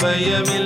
Bahia me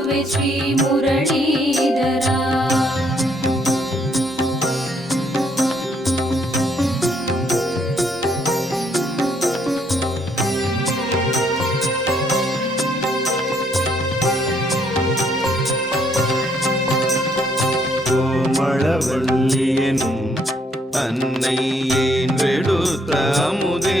தன்னை ஏன்றெடுத்த அமுதே?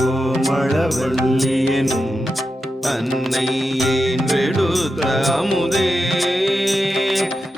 கோமளவல்லி எனும் தன்னை ஏன்றெடுத்த அமுதே?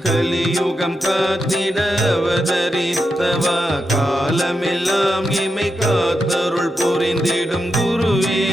கலியுகம் காத்திட அவதரித்தவா காலமெல்லாம் இமை காத்தருள் புரிந்திடும் குருவே.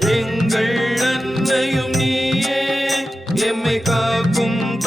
எங்கள் அன்னையும் நீயே எம்மை காக்கும்